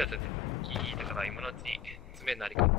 やついいだから今のうちに詰めんなりか。こ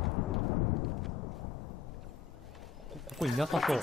ここいなさそう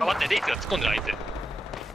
あ、待って、レイスが突っ込んでるあいつ。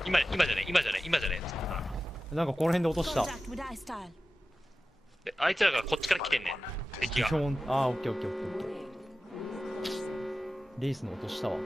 今、今じゃない、今じゃない、今じゃない。なんかこの辺で落とした.であいつらがこっちから来てんねん。敵がああオッケーオッケーオッケーオッケーレースの落としたわ.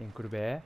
エンクルベ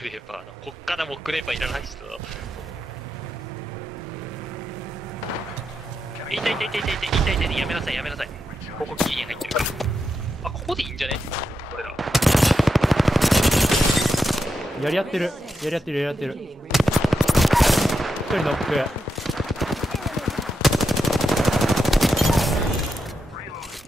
クレーパーの。こっからもクレーパーいらない人だ。痛い痛い痛い痛い痛い痛い痛いやめなさいやめなさい。ここキーに入ってるから。あ、ここでいいんじゃね俺ら。やり合ってるやり合ってるやり合ってる一人ノック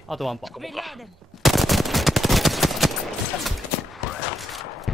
あとワンパ Reloading.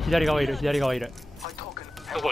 左側いる左側いる。どこ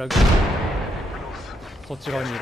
らっち側にいる。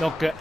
ノック。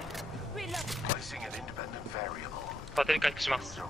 縦に回復します。は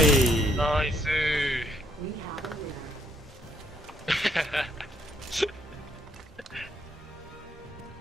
い。ナイス。ー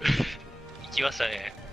行きましたね。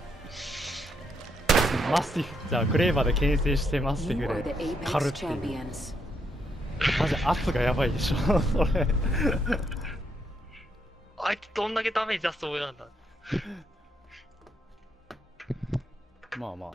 マスティフじゃあクレーバーで牽制してマスティフで狩るっていう.マジ圧がやばいでしょそれあいつどんだけダメージ出すつもりなんだ。まあまあ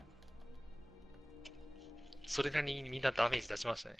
それなりにみんなダメージ出しましたね。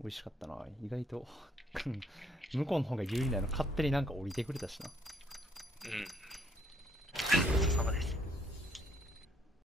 美味しかったな意外と 向こうの方が有利なの勝手になんか降りてくれたしなうん。